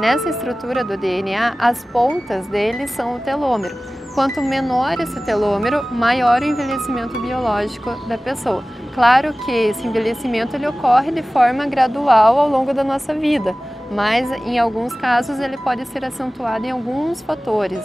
Nessa estrutura do DNA, as pontas dele são o telômero. Quanto menor esse telômero, maior o envelhecimento biológico da pessoa. Claro que esse envelhecimento ele ocorre de forma gradual ao longo da nossa vida, mas em alguns casos ele pode ser acentuado em alguns fatores.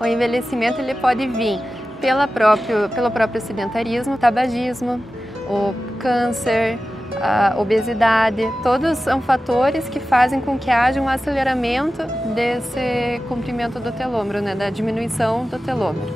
O envelhecimento ele pode vir pela próprio, pelo próprio sedentarismo, tabagismo, o câncer, a obesidade, todos são fatores que fazem com que haja um aceleramento desse comprimento do telômero, né, da diminuição do telômero.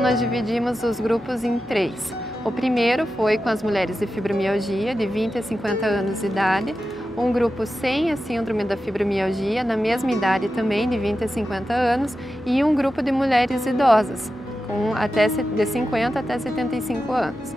Nós dividimos os grupos em três. O primeiro foi com as mulheres de fibromialgia, de 20 a 50 anos de idade, um grupo sem a síndrome da fibromialgia, na mesma idade também, de 20 a 50 anos, e um grupo de mulheres idosas, com até de 50 até 75 anos.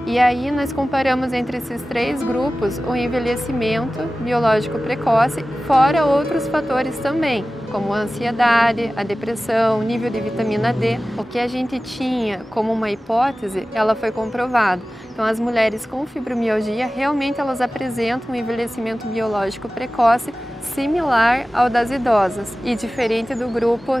E aí nós comparamos entre esses três grupos o envelhecimento biológico precoce, fora outros fatores também, como a ansiedade, a depressão, nível de vitamina D. O que a gente tinha como uma hipótese, ela foi comprovada. Então as mulheres com fibromialgia realmente elas apresentam um envelhecimento biológico precoce similar ao das idosas e diferente do grupo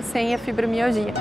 sem a fibromialgia.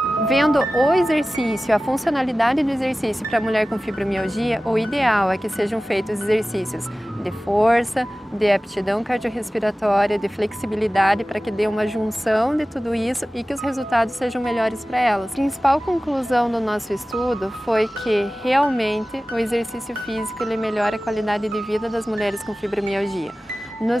Vendo o exercício, a funcionalidade do exercício para a mulher com fibromialgia, o ideal é que sejam feitos exercícios de força, de aptidão cardiorrespiratória, de flexibilidade, para que dê uma junção de tudo isso e que os resultados sejam melhores para elas. A principal conclusão do nosso estudo foi que realmente o exercício físico ele melhora a qualidade de vida das mulheres com fibromialgia no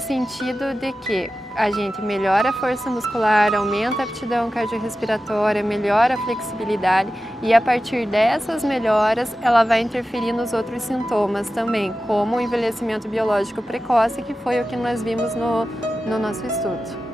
sentido de que a gente melhora a força muscular, aumenta a aptidão cardiorrespiratória, melhora a flexibilidade e a partir dessas melhoras ela vai interferir nos outros sintomas também, como o envelhecimento biológico precoce, que foi o que nós vimos no, no nosso estudo.